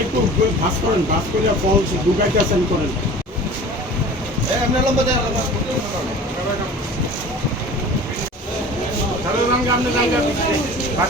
একটু ভাস করেন ভাস করে ফল ঢুকাইতে আসেন করেন।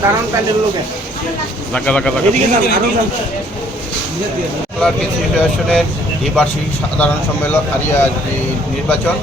দাঁড়ান এই বার্ষিক সাধারণ সম্মেলন, আর নির্বাচন।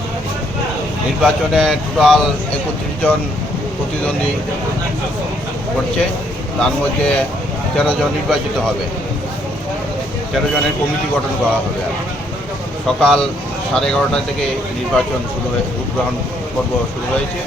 নির্বাচনে টোটাল একত্রিশ জন প্রতিদ্বন্দ্বী করছে। তার মধ্যে তেরো জন নির্বাচিত হবে। তেরো জনের কমিটি গঠন করা হবে। সকাল সাড়ে এগারোটা থেকে নির্বাচন শুরু হয়ে ভোট গ্রহণ পর্ব শুরু হয়েছে।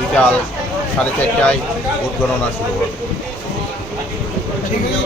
বিকাল সাড়ে চারটায় ভোট গণনা শুরু হবে।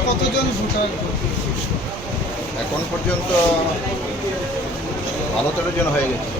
কতজন এখন পর্যন্ত ভালো তেরো জন হয়ে গেছে।